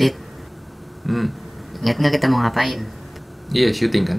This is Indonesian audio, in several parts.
Dit, Hmm, inget nggak kita mau ngapain? iya syuting kan?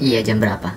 Iya, jam berapa?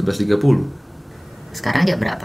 11.30. Sekarang jam berapa?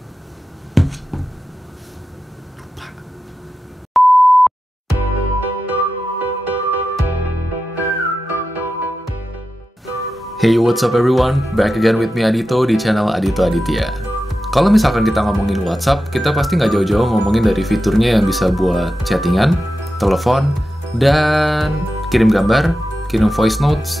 Hey, what's up everyone? Back again with me Adito di channel Adito Aditya. Kalau misalkan kita ngomongin WhatsApp, kita pasti nggak jauh-jauh ngomongin dari fiturnya yang bisa buat chattingan, telepon, dan kirim gambar, kirim voice notes,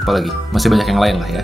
apalagi masih banyak yang lain lah ya.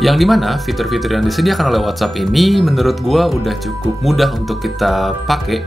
Yang di mana fitur-fitur yang disediakan oleh WhatsApp ini menurut gua udah cukup mudah untuk kita pakai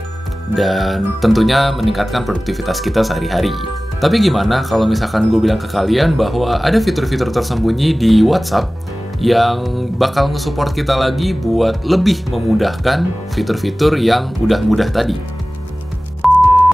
dan tentunya meningkatkan produktivitas kita sehari-hari. Tapi gimana kalau misalkan gue bilang ke kalian bahwa ada fitur-fitur tersembunyi di WhatsApp yang bakal nge-support kita lagi buat lebih memudahkan fitur-fitur yang udah mudah tadi.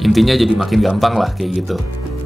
Intinya jadi makin gampang lah kayak gitu.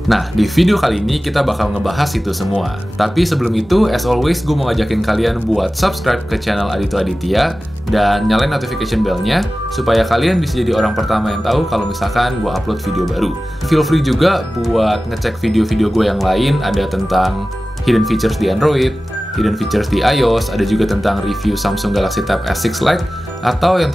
Nah, di video kali ini kita bakal ngebahas itu semua. Tapi sebelum itu, as always, gue mau ngajakin kalian buat subscribe ke channel Adito Aditya dan nyalain notification bell-nya supaya kalian bisa jadi orang pertama yang tahu kalau misalkan gue upload video baru. Feel free juga buat ngecek video-video gue yang lain, ada tentang hidden features di Android, hidden features di iOS, ada juga tentang review Samsung Galaxy Tab S6 Lite, atau yang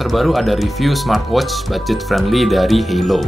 terbaru ada review smartwatch budget friendly dari Halo.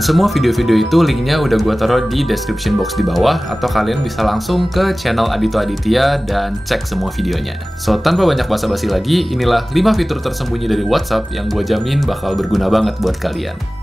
Semua video-video itu linknya udah gue taruh di description box di bawah atau kalian bisa langsung ke channel Adito Aditya dan cek semua videonya. So, tanpa banyak basa-basi lagi, inilah 5 fitur tersembunyi dari WhatsApp yang gue jamin bakal berguna banget buat kalian.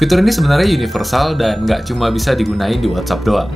Fitur ini sebenarnya universal dan nggak cuma bisa digunain di WhatsApp doang.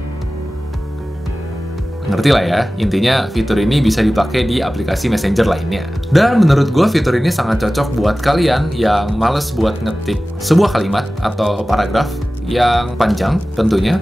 Ngerti lah ya, intinya fitur ini bisa dipakai di aplikasi messenger lainnya. Dan menurut gue fitur ini sangat cocok buat kalian yang males buat ngetik sebuah kalimat atau paragraf yang panjang tentunya,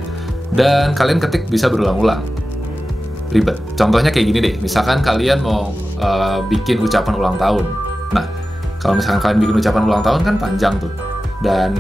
dan kalian ketik bisa berulang-ulang. Ribet. Contohnya kayak gini deh, misalkan kalian mau uh, bikin ucapan ulang tahun. Nah, kalau misalkan kalian bikin ucapan ulang tahun kan panjang tuh. Dan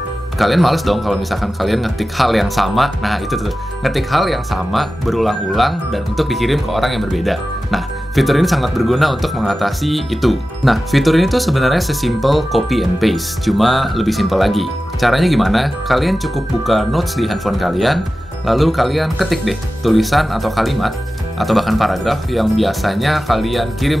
kalian males dong kalau misalkan kalian ngetik hal yang sama. Nah, itu tuh, ngetik hal yang sama berulang-ulang dan untuk dikirim ke orang yang berbeda. Nah, fitur ini sangat berguna untuk mengatasi itu. Nah, fitur ini tuh sebenarnya sesimpel copy and paste, cuma lebih simpel lagi. Caranya gimana? Kalian cukup buka notes di handphone kalian, lalu kalian ketik deh tulisan atau kalimat atau bahkan paragraf yang biasanya kalian kirim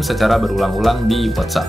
secara berulang-ulang di WhatsApp.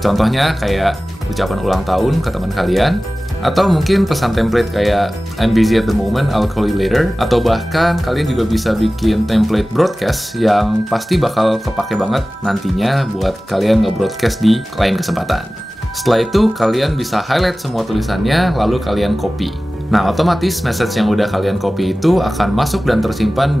Contohnya kayak ucapan ulang tahun ke teman kalian, atau mungkin pesan template kayak I'm busy at the moment, I'll call you later. Atau bahkan kalian juga bisa bikin template broadcast yang pasti bakal kepake banget nantinya buat kalian nge-broadcast di lain kesempatan. Setelah itu, kalian bisa highlight semua tulisannya, lalu kalian copy. Nah, otomatis message yang udah kalian copy itu akan masuk dan tersimpan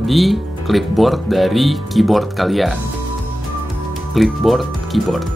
di clipboard dari keyboard kalian. Clipboard, keyboard.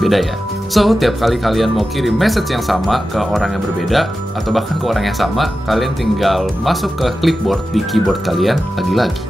Beda ya? So, tiap kali kalian mau kirim message yang sama ke orang yang berbeda, atau bahkan ke orang yang sama, kalian tinggal masuk ke clipboard di keyboard kalian lagi-lagi.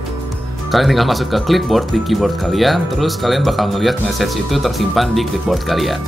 Kalian tinggal masuk ke clipboard di keyboard kalian, terus kalian bakal ngelihat message itu tersimpan di clipboard kalian.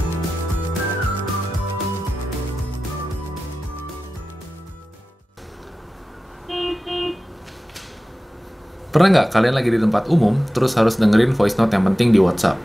Pernah nggak kalian lagi di tempat umum, terus harus dengerin voice note yang penting di WhatsApp?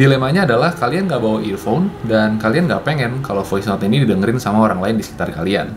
Dilemanya adalah kalian nggak bawa earphone, dan kalian nggak pengen kalau voice note ini didengerin sama orang lain di sekitar kalian.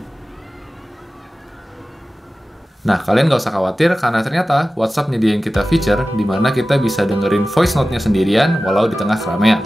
Nah, kalian nggak usah khawatir karena ternyata WhatsApp nyediain kita feature di mana kita bisa dengerin voice note-nya sendirian walau di tengah keramaian.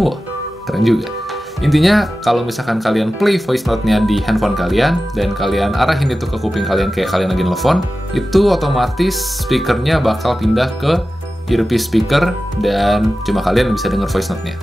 Wah, keren juga. Intinya, kalau misalkan kalian play voice note-nya di handphone kalian, dan kalian arahin itu ke kuping kalian kayak kalian lagi nelfon, itu otomatis speakernya bakal pindah ke earpiece speaker, dan cuma kalian bisa denger voice note-nya.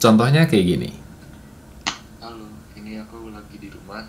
Contohnya kayak gini. Halo, ini aku lagi di rumah.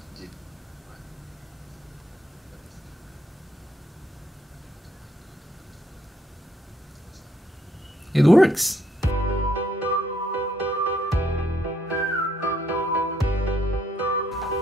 It works.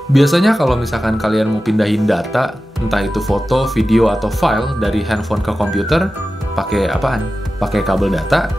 Biasanya kalau misalkan kalian mau pindahin data, entah itu foto, video, atau file dari handphone ke komputer, pakai apaan? Pakai kabel data,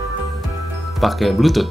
pakai Bluetooth.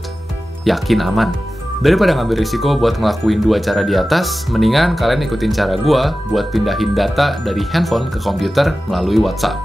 Yakin aman. Daripada ngambil risiko buat ngelakuin dua cara di atas, mendingan kalian ikutin cara gua buat pindahin data dari handphone ke komputer melalui WhatsApp.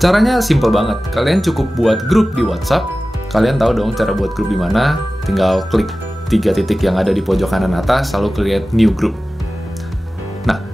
Caranya simple banget. Kalian cukup buat grup di WhatsApp, kalian tahu dong cara buat grup di mana. Tinggal klik tiga titik yang ada di pojok kanan atas, lalu create new group.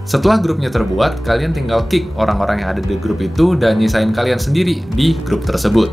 Setelah grupnya terbuat, kalian tinggal kick orang-orang yang ada di grup itu dan nyisain kalian sendiri di grup tersebut.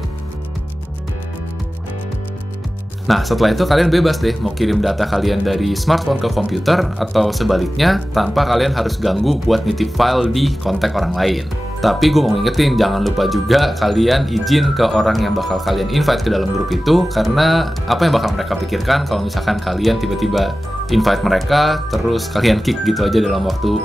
Nah, setelah itu kalian bebas deh mau kirim data kalian dari smartphone ke komputer atau sebaliknya tanpa kalian harus ganggu buat nitip file di kontak orang lain. Tapi gue mau ngingetin, jangan lupa juga kalian izin ke orang yang bakal kalian invite ke dalam grup itu karena apa yang bakal mereka pikirkan kalau misalkan kalian tiba-tiba invite mereka terus kalian kick gitu aja dalam waktu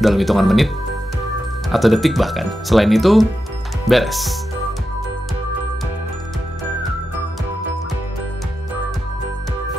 dalam hitungan menit atau detik bahkan. Selain itu, beres.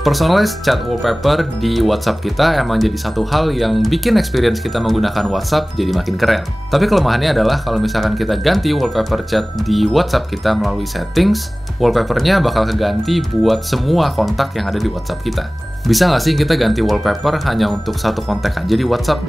Personalized chat wallpaper di WhatsApp kita emang jadi satu hal yang bikin experience kita menggunakan WhatsApp jadi makin keren. Tapi kelemahannya adalah kalau misalkan kita ganti wallpaper chat di WhatsApp kita melalui settings, wallpapernya bakal keganti buat semua kontak yang ada di WhatsApp kita. Bisa nggak sih kita ganti wallpaper hanya untuk satu kontak aja di WhatsApp?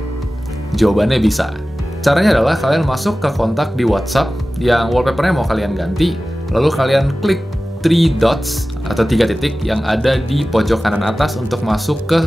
Jawabannya bisa. Caranya adalah kalian masuk ke kontak di WhatsApp yang wallpapernya mau kalian ganti, lalu kalian klik three dots atau tiga titik yang ada di pojok kanan atas untuk masuk ke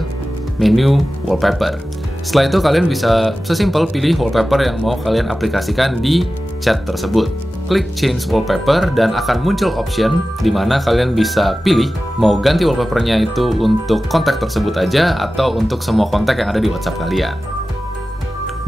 menu wallpaper. Setelah itu kalian bisa sesimpel pilih wallpaper yang mau kalian aplikasikan di chat tersebut. Klik change wallpaper dan akan muncul option di mana kalian bisa pilih mau ganti wallpapernya itu untuk kontak tersebut aja atau untuk semua kontak yang ada di WhatsApp kalian.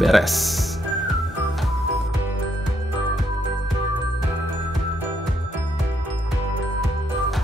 Beres.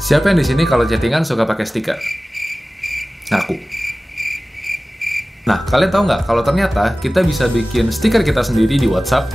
Siapa yang di sini kalau chattingan suka pakai stiker? Ngaku. Nah, kalian tahu nggak kalau ternyata kita bisa bikin stiker kita sendiri di WhatsApp?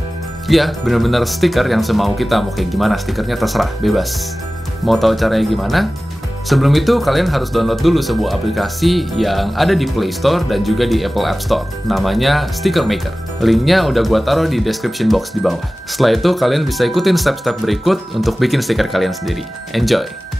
Iya, bener-bener stiker yang semau kita. Mau kayak gimana, stikernya terserah, bebas. Mau tahu caranya gimana? Sebelum itu, kalian harus download dulu sebuah aplikasi yang ada di Play Store dan juga di Apple App Store. Namanya Sticker Maker. Linknya udah gua taruh di description box di bawah. Setelah itu, kalian bisa ikutin step-step berikut untuk bikin stiker kalian sendiri. Enjoy!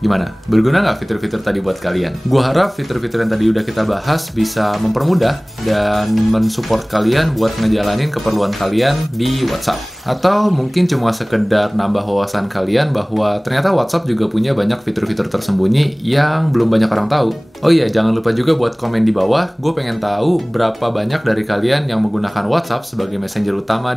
Gimana? Berguna nggak fitur-fitur tadi buat kalian? Gua harap fitur-fitur yang tadi udah kita bahas bisa mempermudah dan mensupport kalian buat ngejalanin keperluan kalian di WhatsApp. Atau mungkin cuma sekedar nambah wawasan kalian bahwa ternyata WhatsApp juga punya banyak fitur-fitur tersembunyi yang belum banyak orang tahu. Oh iya, jangan lupa juga buat komen di bawah, gue pengen tahu berapa banyak dari kalian yang menggunakan WhatsApp sebagai messenger utama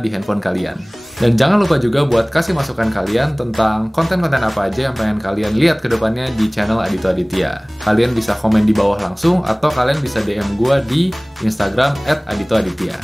di handphone kalian. Dan jangan lupa juga buat kasih masukan kalian tentang konten-konten apa aja yang pengen kalian lihat ke depannya di channel Adito Aditya. Kalian bisa komen di bawah langsung atau kalian bisa DM gue di Instagram at Adito Aditya.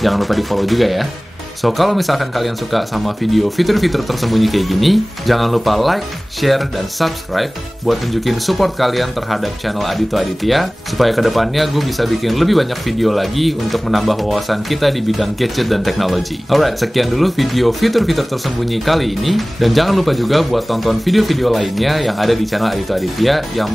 Jangan lupa di follow juga ya. So, kalau misalkan kalian suka sama video fitur-fitur tersembunyi kayak gini, jangan lupa like, share, dan subscribe buat nunjukin support kalian terhadap channel Adito Aditya, supaya ke depannya gue bisa bikin lebih banyak video lagi untuk menambah wawasan kita di bidang gadget dan teknologi. Alright, sekian dulu video fitur-fitur tersembunyi kali ini, dan jangan lupa juga buat tonton video-video lainnya yang ada di channel Adito Aditya yang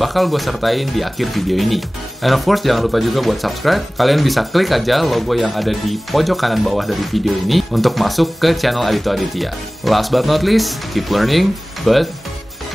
bakal gue sertain di akhir video ini. And of course, jangan lupa juga buat subscribe. Kalian bisa klik aja logo yang ada di pojok kanan bawah dari video ini untuk masuk ke channel Adito Aditya. Last but not least, keep learning, but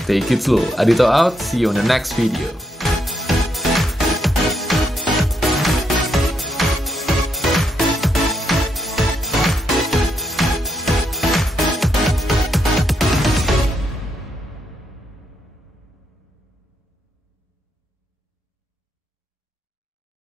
take it slow. Adito out, see you on the next video.